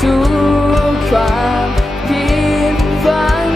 ทุกความผิดฝัน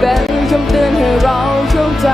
เป็นคำเตือนให้เราเข้าใจ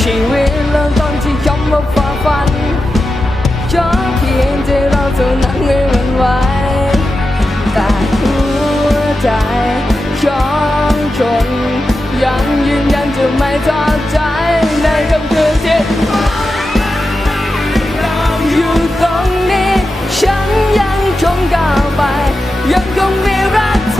ชีวิตเริ่มต้นที่คำว่าฝ่าฟัน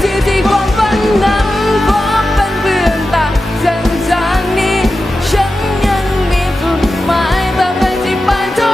สิที่ความฝันขอเเพื่อนต่างเส้นางนี้ ฉันยังมีจุดหมายตามที่ปลายท้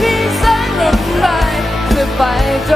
ที่สงลมลายจะไปจน